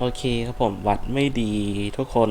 โอเคครับผมวัดไม่ดีทุกคน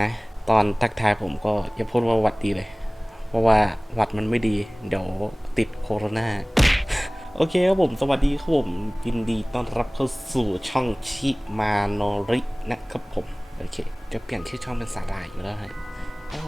นะ ตอนทักทายผมก็อย่าพูดว่าวัดดีเลย เพราะว่าวัดมันไม่ดี เดี๋ยวติดโคโรนาโอเคครับผม สวัสดีครับผมยินดีต้อนรับเข้าสู่ช่องชิมาโนรินะครับผม โอเค จะเปลี่ยนชื่อช่องเป็นสาลายอยู่แล้วให้โอ้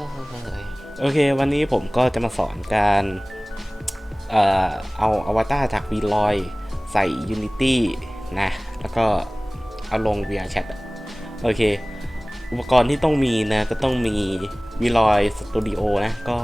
ยโอเค วันนี้ผมก็จะมาสอนการเอ่อเอาอวตารจาก v l o y ใส่ Unity นะ แล้วก็ เอาลง VR Chat อะโอเค อุปกรณ์ที่ต้องมีนะ ก็ต้องมี v l o y Studio นะ ก็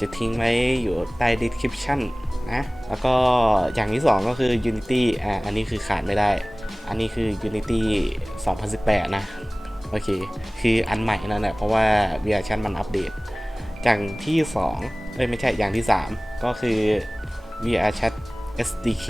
จะทิ้งไว้อยู่ใต้ description นะ แล้วก็อย่างที่สองก็คือ Unity อะอันนี้คือขาดไม่ได้ อันนี้คือ Unity 2018 นะ โอเค คืออันใหม่นั่นแหละเพราะว่า VR Chat มันอัปเดต อย่างที่ 2 เอ้ยไม่ใช่อย่างที่ 3 ก็คือ VR Chat SDK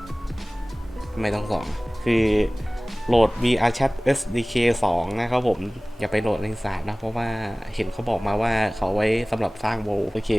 2 ไม่ต้อง 2 คือ โหลด VR Chat SDK 2 นะครับผม อย่าไปโหลดในสามนะ เพราะว่าเห็นเขาบอกมาว่าเขาไว้สำหรับสร้างโวโอเค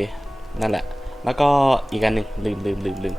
นั่นแหละ แล้วก็อีกอันหนึ่งลืมลืมลืมลืม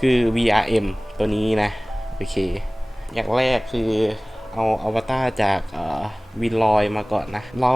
คือ VRM ตัวนี้นะ โอเค อย่างแรกคือเอาอวตารจากวินลอยมาก่อนนะ เรา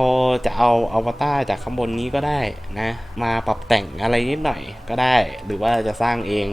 จะเอาอวตารจากข้างบนนี้ก็ได้นะ มาปรับแต่งอะไรนิดหน่อยก็ได้ หรือว่าจะสร้างเอง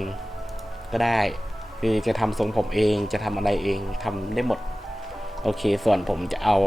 ก็ได้ คือจะทำทรงผมเองจะทำอะไรเองทำได้หมด โอเค ส่วนผมจะเอา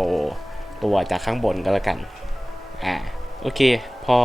ตัวจากข้างบนก็แล้วกัน อ่า โอเค พอ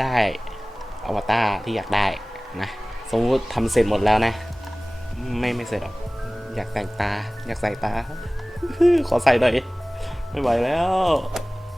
ได้อวตารที่อยากได้นะ สมมติทำเสร็จหมดแล้วนะ ไม่ไม่เสร็จหรอก อยากแต่งตา อยากใส่ตา ขอใส่หน่อย ไม่ไหวแล้ว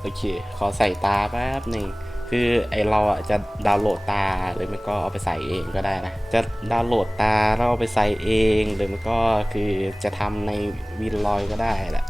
โอเค ขอใส่ตาแป๊บหนึ่ง คือไอเราอะจะดาวน์โหลดตาหรือไม่ก็เอาไปใส่เองก็ได้นะ จะดาวน์โหลดตาแล้วเอาไปใส่เองหรือไม่ก็คือจะทำในวินลอยก็ได้แหละ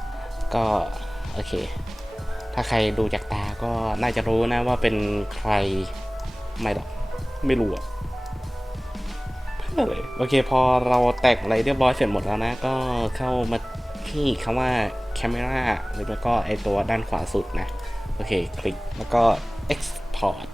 ก็โอเค ถ้าใครดูจากตาก็น่าจะรู้นะว่าเป็นใครไม่หรอกไม่รู้อะเพื่อเลยโอเคพอเราแต่งอะไรเรียบร้อยเสร็จหมดแล้วนะ ก็เข้ามาที่คำว่า camera หรือไม่ก็ไอตัวด้านขวาสุดนะ โอเค คลิกแล้วก็ X export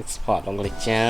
export ลงเลเจอ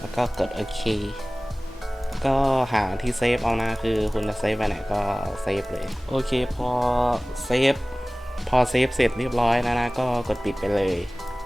แล้วก็กดโอเค ก็หาที่เซฟเอานะคือคุณจะเซฟไปไหนก็เซฟเลย โอเคพอเซฟพอเซฟเสร็จเรียบร้อยนะนะก็กดปิดไปเลย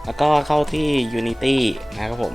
แล้วก็เข้าที่ Unity นะครับผม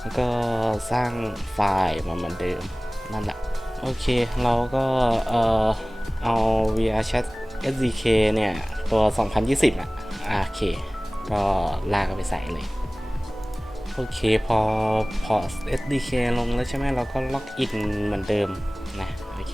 แล้วก็สร้างไฟล์มาเหมือนเดิมนั่นแหละ โอเค เราก็เอ่อเอา VR Chat SDK เนี่ย ตัว 2020อะอะโอเค ก็ลากเอาไปใส่เลย โอเคพอพอ SDK ลงแล้วใช่ไหมเราก็ล็อกอินเหมือนเดิมนะโอเค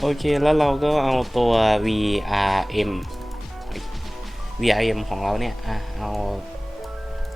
โอเคแล้วเราก็เอาตัว VRM VRM ของเราเนี่ยอะเอา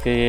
คือ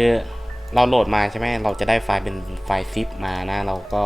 เราโหลดมาใช่ไหมเราจะได้ไฟล์เป็นไฟล์ซิปมานะ เราก็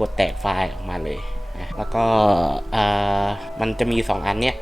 กดแตกไฟล์ออกมาเลยนะแล้วก็มันจะมี 2 อันเนี้ย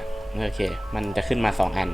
โอเค มันจะขึ้นมา 2 อัน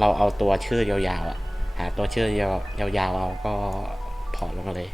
เราเอาตัวชื่อยาวๆอะหาตัวชื่อยาวๆเอาก็พอร์ตลงเลย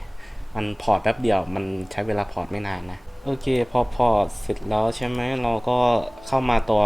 มันพอร์ตแป๊บเดียวมันใช้เวลาพอร์ตไม่นานนะโอเคพอพอร์ตเสร็จแล้วใช่ไหมเราก็เข้ามาตัว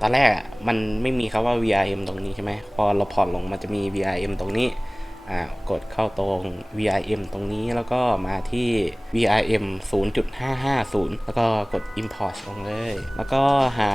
ตอนแรกมันไม่มีคำว่า VRM ตรงนี้ใช่ไหมพอเราพอร์ตลงมันจะมี VRM ตรงนี้อ่ากดเข้าตรง VRM ตรงนี้แล้วก็มาที่ VRM 0.550 แล้วก็กด import ลงเลย แล้วก็หา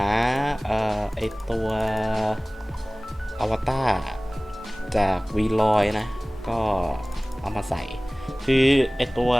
เอ่อไอตัว อวตารจาก v l o y นะ ก็เอามาใส่ คือไอตัว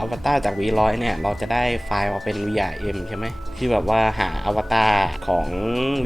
อวตารจาก v l o y เนี่ย เราจะได้ไฟล์มาเป็น VRM ใช่ไหมที่แบบว่าหาอวตารของ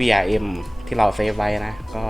VRM ที่เราเซฟไว้นะ ก็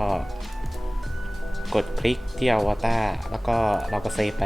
กดคลิกที่อวตารแล้วก็เราก็เซฟไป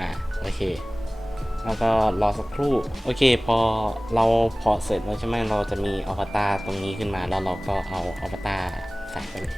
อ่าโอเค แล้วก็รอสักครู่ โอเค พอเราพอเสร็จแล้วใช่ไหมเราจะมีอวตารตรงนี้ขึ้นมา แล้วเราก็เอาอวตารใส่ไปเลย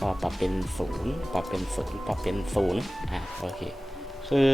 ก็ปรับเป็นศูนย์ปรับเป็นศูนย์ปรับเป็นศูนย์อะโอเคคือ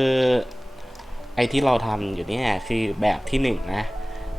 ไอที่เราทำอยู่เนี่ยคือแบบที่หนึ่งนะ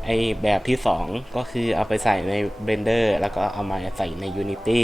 ไอแบบที่ 2 ก็คือเอาไปใส่ใน Blender แล้วก็เอามาใส่ใน Unity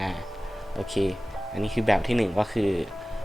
อ่าโอเค อันนี้คือแบบที่ 1 ก็คือ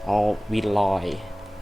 เอาวินลอย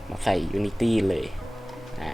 มาใส่ Unity เลยอ่า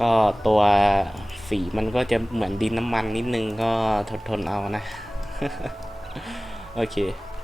ก็ตัวสีมันก็จะเหมือนดินน้ำมันนิดนึงก็ทนทนๆเอานะ โอเค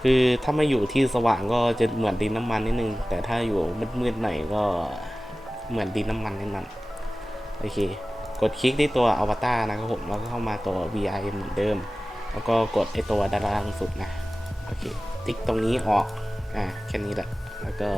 คือถ้าไม่อยู่ที่สว่างก็จะเหมือนดินน้ำมันนิดนึง แต่ถ้าอยู่มืดๆหน่อยก็เหมือนดินน้ำมันนิดนึงโอเค กดคลิกที่ตัวอวตารนะครับผมแล้วก็เข้ามาตัว VI เหมือนเดิม แล้วก็กดไอตัวด้านล่างสุดนะ โอเค ติ๊กตรงนี้ออก อ่าแค่นี้แหละ แล้วก็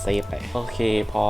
เซฟไป โอเค พอ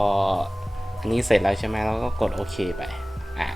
อันนี้เสร็จแล้วใช่ไหมแล้วก็กดโอเคไป อ่า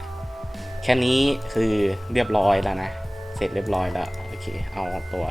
แค่นี้คือเรียบร้อยแล้วนะ เสร็จเรียบร้อยแล้ว อเค เอาตัว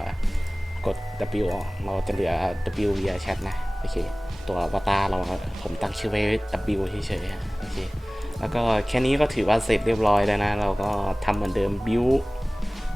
กด W ออกเราจะเหลือ W via chat นะ โอเค ตัววตาเราผมตั้งชื่อไว้ W เฉยๆอะโอเค แล้วก็แค่นี้ก็ถือว่าเสร็จเรียบร้อยแล้วนะ เราก็ทำเหมือนเดิม บิว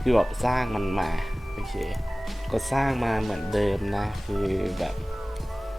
คือแบบสร้างมันมา โอเค ก็สร้างมาเหมือนเดิมนะ คือแบบ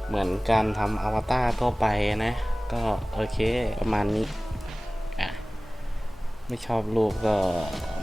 เหมือนการทำอวตารทั่วไปนะ ก็โอเคประมาณนี้ อะ ไม่ชอบรูปก็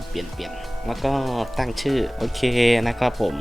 เปลี่ยนเปลี่ยน แล้วก็ตั้งชื่อโอเคนะครับผม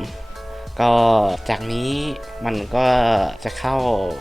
ก็จากนี้มันก็จะเข้า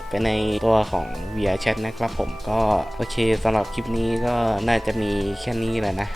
ไปในตัวของ VR Chat นะครับผมก็โอเคสำหรับคลิปนี้ก็น่าจะมีแค่นี้แหละนะ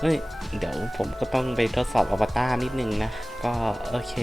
เฮ้ยเดี๋ยวผมก็ต้องไปทดสอบอวตารนิดนึงนะ ก็โอเค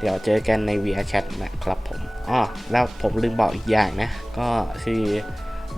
เดี๋ยวเจอกันใน VR Chat นะครับผมอ๋อแล้วผมลืมบอกอีกอย่างนะ ก็คือ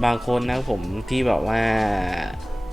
บางคนนะผมที่แบบว่า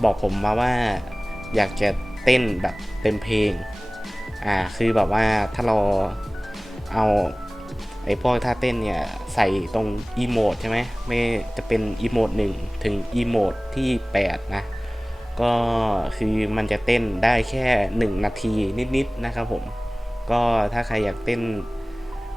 บอกผมมาว่าอยากจะ ต้นแบบเต็มเพลง อ่า คือแบบว่าถ้าเราเอาไอ้พวกท่าเต้นเนี่ยใส่ตรงอีโมดใช่ไหมไม่จะเป็นอีโมดหนึ่งถึงอีโมดที่ 8 นะ ก็คือมันจะเต้นได้แค่ 1 นาทีนิดๆนะครับผม ก็ถ้าใครอยากเต้น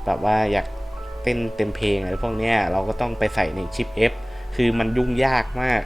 แบบว่าอยากเต้นเต็มเพลงอะไรพวกเนี้ยเราก็ต้องไปใส่ในชิป F คือมันยุ่งยากมาก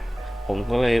ผมก็เลย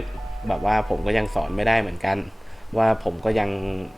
แบบว่าผมก็ยังสอนไม่ได้เหมือนกัน ว่าผมก็ยัง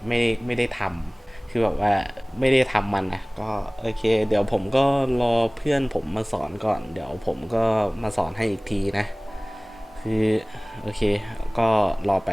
ไม่ไม่ได้ทำคือแบบว่าไม่ได้ทำมันนะก็โอเค เดี๋ยวผมก็รอเพื่อนผมมาสอนก่อน เดี๋ยวผมก็มาสอนให้อีกทีนะ คือโอเค ก็รอไป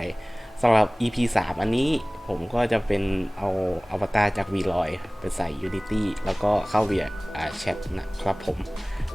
สำหรับ EP 3 อันนี้ผมก็จะเป็นเอาอวตารจาก v l o y ไปใส่ Unity แล้วก็เข้า via อ่าแชทนะครับผม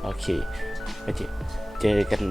โอเคไปเจอเจอกัน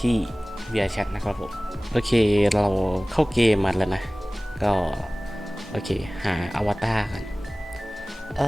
ที่ via chat นะครับผม โอเคเราเข้าเกมมาแล้วนะ ก็ โอเค หาอวตารกัน เอ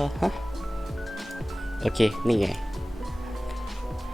อฮะโอเค นี่ไง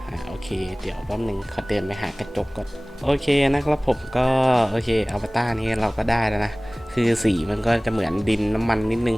อ่าโอเค เดี๋ยวแป๊บนึงขอเดินไปหากระจกก่อน โอเคนะครับผมก็ โอเคอวตารนี้เราก็ได้แล้วนะ คือสีมันก็จะเหมือนดินน้ำมันนิดนึง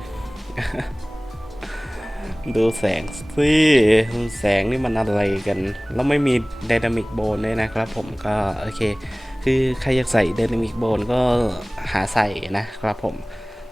ดูแสงสิแสงนี่มันอะไรกัน แล้วไม่มีไดนามิกโบนด้วยนะครับผมก็ โอเค คือใครอยากใส่ไดนามิกโบนก็หาใส่นะครับผม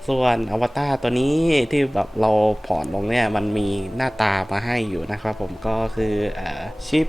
ส่วนอวตารตัวนี้ที่แบบเราผ่อนลงเนี่ย มันมีหน้าตามาให้อยู่นะครับผมก็คืออชิป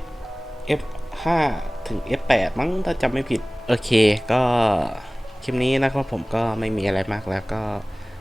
F5 ถึง F8 มั้งถ้าจำไม่ผิด โอเค ก็คลิปนี้นะครับผมก็ไม่มีอะไรมากแล้วก็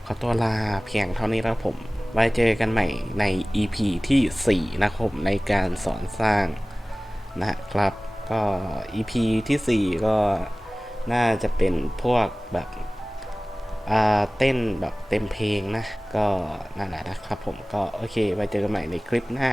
ขอตัวลาเพียงเท่านี้แล้วผมไว้เจอกันใหม่ใน EP ที่ 4 นะครับผมในการสอนสร้างนะครับ ก็ EP ที่ 4 ก็น่าจะเป็นพวกแบบอ่าเต้นแบบเต็มเพลงนะ ก็นั่นแหละนะครับผมก็โอเค ไว้เจอกันใหม่ในคลิปหน้า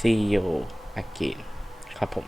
see you again ครับผม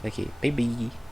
โอเค บ๊ายบาย